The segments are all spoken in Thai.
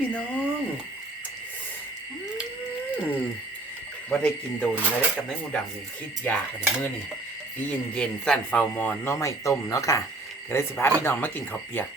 พี่น้องว่าได้กินโดนแล้วได้กับแม่งูดำนี่คิดอยากในมื้อนี่สีเย็นเย็นสั้นเฝ้ามอนเนาะไม่ต้มเนาะค่ะก็เลยสิพาพี่น้องมากินข้าวเปียก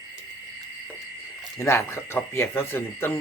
นี่แหละข้าวเปียกเขาส่วนต้อง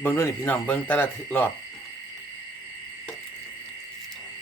เบิ้งด้วยนี่พี่น้องเบิ้งต่ละรอบ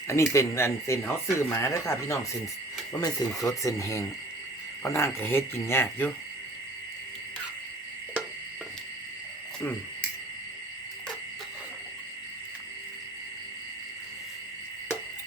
อันนี้เป็นอันเส้นเขาซื้อมาแล้วค่ะ พี่น้องเส้นว่าไม่นเส้นสดเส้นแห้งเพราะนั่งกระเฮ็ดกินยากอยู่ อืม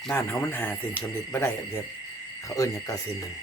บ้านเขามันหาเส้นสำเร็จไม่ได้แบบเขาเอิ้นอย่างก็เส้นนั่น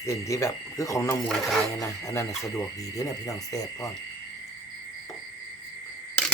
เส้นที่แบบคือของน้องมวยตายนะอันนั้นสะดวกดีเด้เนี่ยพี่น้องแซ่บพ่อ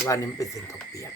ว่านี้มันเป็นเส้นข้าวเปียก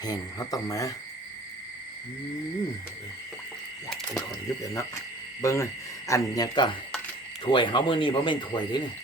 แห้งเขาต้องมาอืมอยากเป็นคนยุบเดี๋ยวนะเบิ้งอันเนี้ยก็ถ้วยเขาเมื่อนี้เพราะเป็นถ้วยเด้เนี่ย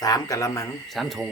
สามกะละมัง สามถุง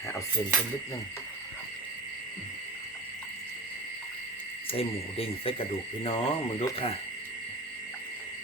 หาเอาเส้นเป็นนิดนึงใส่หมูเด้งใส่กระดูกพี่น้องมึงดูค่ะ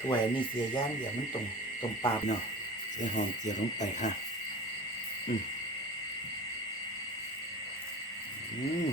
ถ้วยนี่เสียย่างเดี๋ยวมันตรงตรงปากเนาะใส่หอมเจียวลงไปค่ะ อืมอืม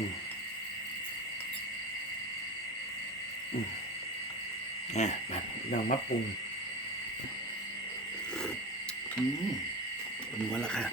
อืม เนี่ยมาพี่น้องมาปรุงอืมปรุงวันละค่ะ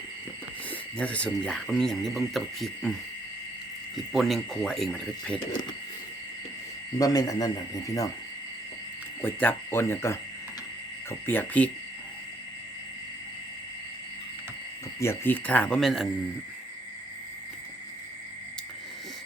เนี่ยจะสมอยากก็มีอย่างนี้บางตะพริกอืมพริกป่นยังขัวเองมันจะเผ็ดๆบ่แม่นอันนั้นแบบนี้พี่น้องก๋วยจับป่นอย่างก็เขาวเปียกพริกเขาวเปียกพริกค่ะบ่แม่นอัน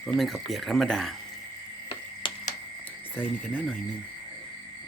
บ่แม่นข้าวเปียกธรรมดาใส่นี่กันหน่อยหนึง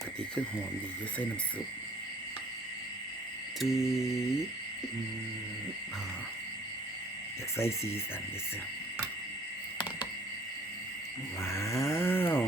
กติเครื่องหอมดีอยู่ใส่น้ำซุปจืดอืมพอยากใส่สีสันดิเสือว้าว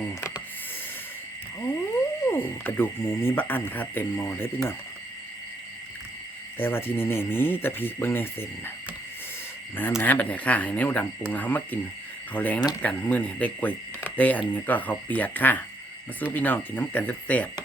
โอ้กระดูกหมูมีบะอันค่ะเต็มหม้อเลยพี่น้องแต่ว่าที่นี่ๆมีแต่พริกเบิ่งในเส้นนะมามาบัดเนี่ยค่ะให้ในอุดมปรุงแล้วเขามากินเขาแรงน้ำกันมื้อนี่ได้กล้วยได้อันเนี้ก็เขาเปียกค่ะ มาสู้พี่น้องกินน้ำกันแซ่บๆ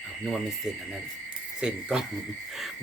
เอานึกว่าไม่เส้นอันนั้น เส้นกล้อง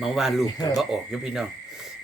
มาว่าลูกแต่ก็ออกอยู่พี่น้อง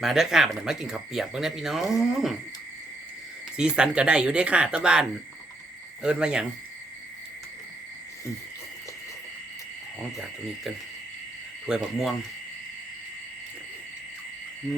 มาได้อค่ะบันี้มากินข้าวเปียกเบ้างนะพี่น้อง สีสันก็ได้อยู่ได้อค่ะตะบ้าน เอิญมาอย่างอืมห้องจากตรงนี้กันถ้วยผักม่วง อื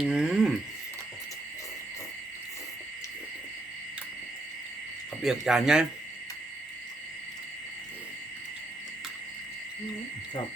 ม ข้าวเปียกจานไง ครับ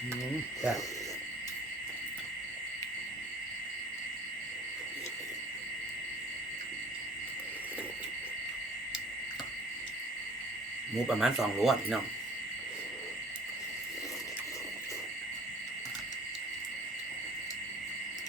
อืมจ้ะ หมูประมาณสองโลอะพี่น้อง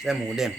ได้หมูเด้ง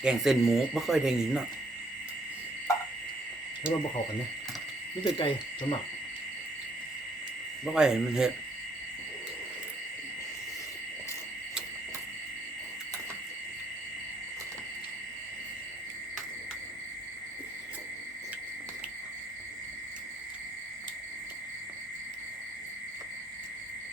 แกงเส้นหมูไม่ค่อยได้ยินเนาะถ้าเราบอกเขากันเนี่ยนี่ไกลๆสมัครไม่ค่อยเห็นมันเห็ด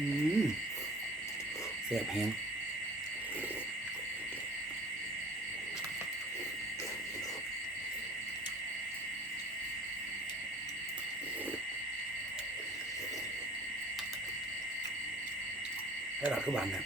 เสียบแหงให้หลักทุกวันนะ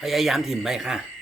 พยายามถิ่มไปค่ะ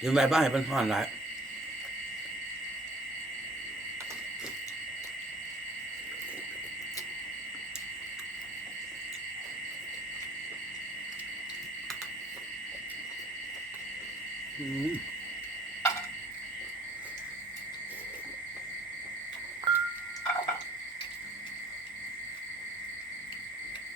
อยู่ในบ้านให้เพิ่นพอนหลายอืม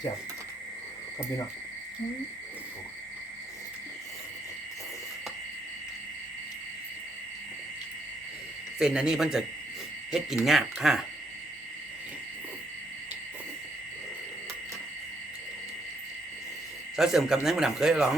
เจ็บครับพี่น้อง เส้นอันนี้มันจะเฮ็ดกินยากค่ะซอสเสริมกับน้ำมันดำเคยลอง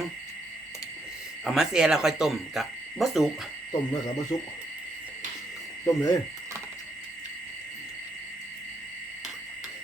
เอามาเสียแล้วค่อยต้มกับบะสุกต้มเลยครับบะซุกต้มเลย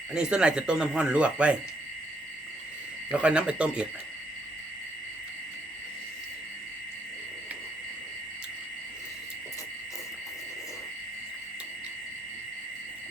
อันนี้ส่วนใหญ่จะต้มน้ำห้อนลวกไว้ แล้วก็น้ำไปต้มอีก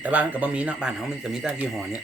แต่บ้านกับบะหมี่เนาะบ้านเขามันจะมีแต่ยี่ห้อเนี่ย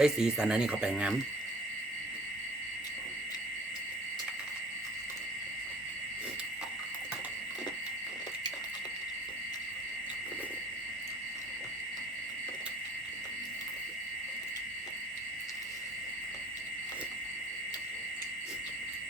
ใช้สีสันอันนี้เขาแปลงงาม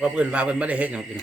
ว่าเพื่อนว่าเพื่อนไม่ได้เฮ็ดอย่างกิน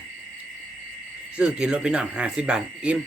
ซื้อกินรถพี่น้องห้าสิบบาทอิ่ม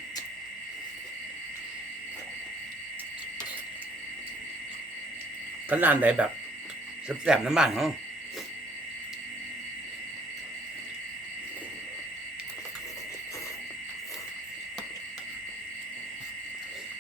ขนาดไหนแบบ แสบๆน้ำบ้านเขา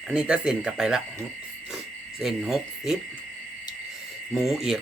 อันนี้จะเส้นกลับไปละเส้นหกสิบหมูอีก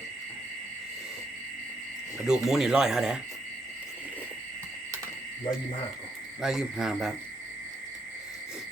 กระดูกหมูนี่ร้อยเขาแหละร้อยยี่สิบห้าร้อยยี่สิบห้าบาท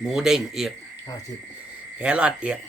หมูเด้งอีกห้าสิบแครอทเอียก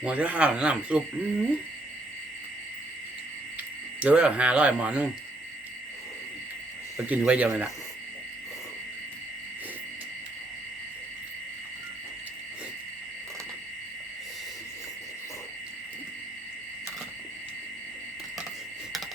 หัวจะข้าวน้ำซุปอื้อเดี๋ยวเราหาร้อยหมอนึงไปกินไว้เดียวเลยละ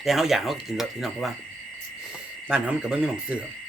แต่เขาอยากเขาก็กินรถพี่น้องเพราะว่า บ้านเขามันก็ไม่มีหมองเสืออื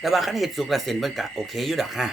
แต่ว่าคันเห็ดสุกละเส้นเบิ่งกะโอเคอยู่ดอกค่ะ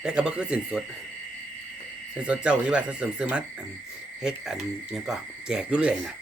แต่ก็บ่คือสินสดสินสดเจ้าที่ว่าสะสมซื้อมัดเฮ็ดอันยังก็แจกอยู่เรื่อยน่ะ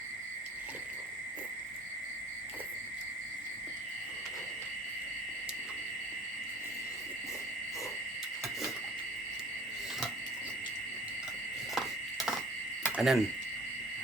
อันนั้น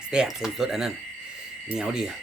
แซ่บใส่สดอันนั้นเหนียวดีอะ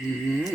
อืม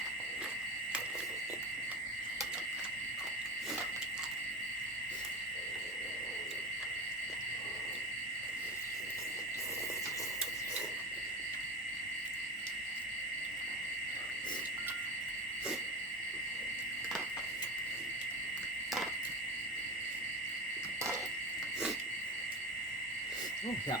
โอ้แซ่บ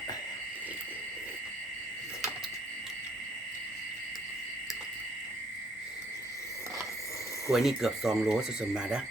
กล้วยนี่เกือบสองโลสุดสมบัตินะ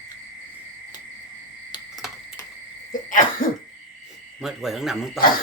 เมื่อถ้วยข้างหนำทั้งตอน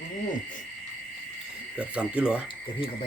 อืมเกือบสองกิโลกะพี่เข้าไป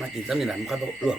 มากินซ้ำนี่แหละมันค่อยลวก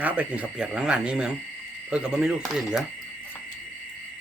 น้าไปกินข้าวเปียกหลังร้านนี้เมืองเพิ่นกับว่าไม่ลูกเส้นเหรอ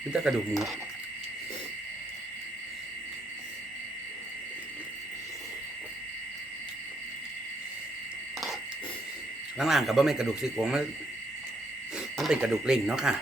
มีแต่กระดูกหมูหลังร้านกับว่าไม่กระดูกซี่โครงมันมันเป็นกระดูกเล่งเนาะค่ะ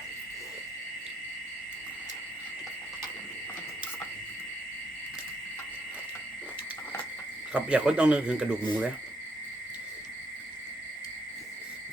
ข้าวเปียกคนต้องนึกถึงกระดูกหมูแล้ว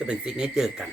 เป็นซิกเนเจอร์กัน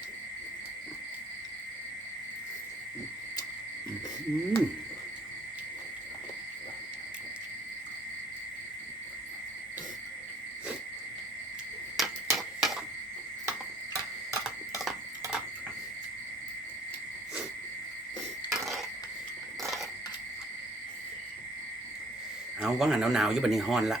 เอาว่างหนหนาวๆอยู่บันนี้ฮ้อนละ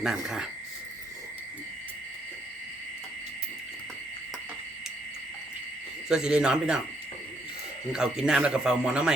บน้ำค่ะส่วนสิได้นอนพี่น้องกินข้าวกินน้ำแล้วก็เฝ้ามอนเอาไหม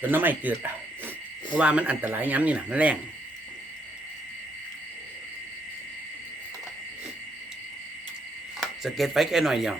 จนน้ำไม่เกิดเพราะว่ามันอันตรายย้ำนี่นะมันแรงสเก็ตไฟแค่หน่อยเดียว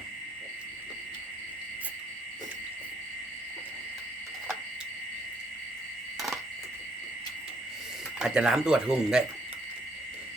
อาจจะล้ามตัวทุ่งได้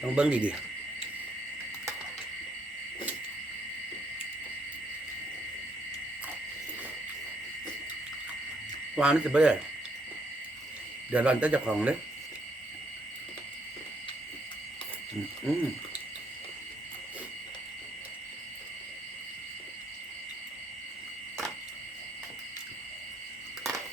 ต้องเบิ้งดีๆวางนี่จะเบื่อเดี๋ยวรอนเจ้าของเลยอืม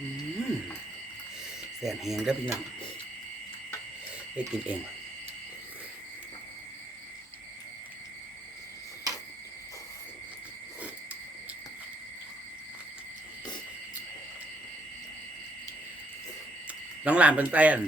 แสบแหงเด้อพี่น้องไปกินเองน้องหลานเป็นไต้อัน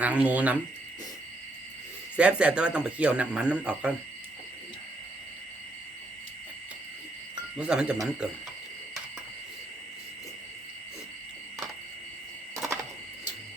หางหมูน้ำแซ่บแซ่บแต่ว่าต้องไปเคี่ยวน้ำมันน้ำออกก่อนรู้สึกมันจะมันเกิน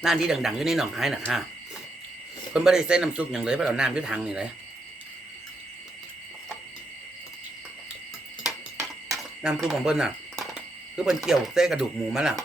น้านที่ดังๆอยู่ในหนองคายน่ะฮะเพิ่นไม่ได้ใส่น้ำซุปอย่างเลยเพราะเราน้ำด้วยทางนี่เลยน้ำซุปของเพิ่นน่ะ คือเป็นเกี่ยวเส้กระดูกหมูมาล้ว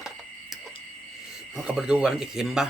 เขาก็ไปดูว่ามันจะเค็มปะ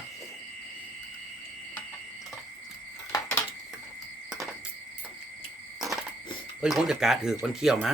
เพิ่นคงจะกาถือเพิ่นเคี่ยวมา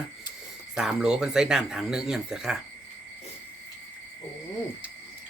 สามโหลเพิ่นใส่น้ำถังหนึงอย่างเสียค่ะโอ้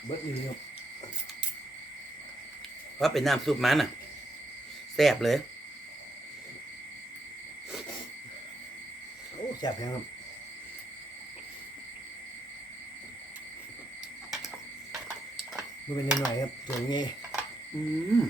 เบิดนี่ครับ พราะเป็นน้ำซุปมันน่ะแซ่บเลย โอ้แซ่บแพงครับมันเป็นหน่อยๆครับตัวนี้อืม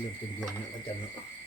เริ่มเป็นดวงเนี่ยอาจารย์เนาะ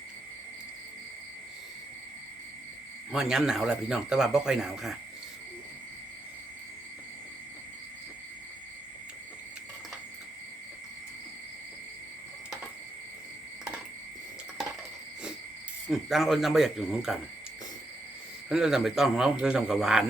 ห้อนย้ำหนาวแล้วพี่น้อง แต่ว่าบ่ค่อยหนาวค่ะ อืมตั้งคนยังไม่อยากกินของกันท่านจะจำไปต้องของเราจะจำกับหวาน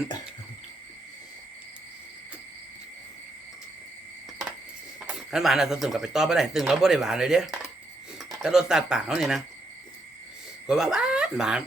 ขันหวานเราจะตึงกับไปต้อไม่ได้ตึงเราไม่ได้หวานเลยเด้แต่รสชาติต่างเขานี่นะก็ว่าหวานหวาน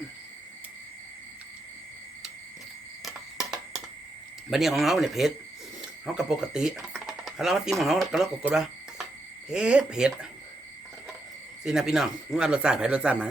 บันนี้ของเราเนี่ยเผ็ดเขากับปกติเขาเรามาตีของเขาก็เรากดว่าเผ็ดเผ็ดสินะพี่น้องนี่ว่ารสชาติไผ่รสชาติหมา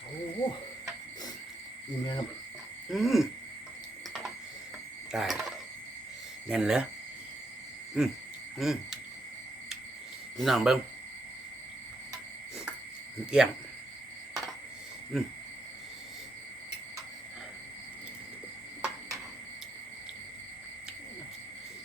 โอ้โหอิ่มแล้วครับอืมได้แน่นเลยอืมอืมพี่น้องเบิ้งเกี่ยงอืม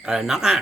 เออน้องอะ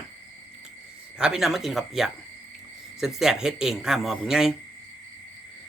พาพี่น้องมากินกับเปียกแซ่บๆเฮ็ดเองค่ะหมอผมไง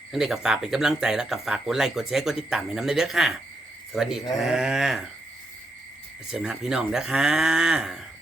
ทั้งเด็กกับฝากเป็นกำลังใจแล้วกับฝากกดไลค์กดแชร์กดติดตามให้น้ำได้เด้อค่ะ สวัสดีค่ะเสริมหักพี่น้องเด้อค่ะ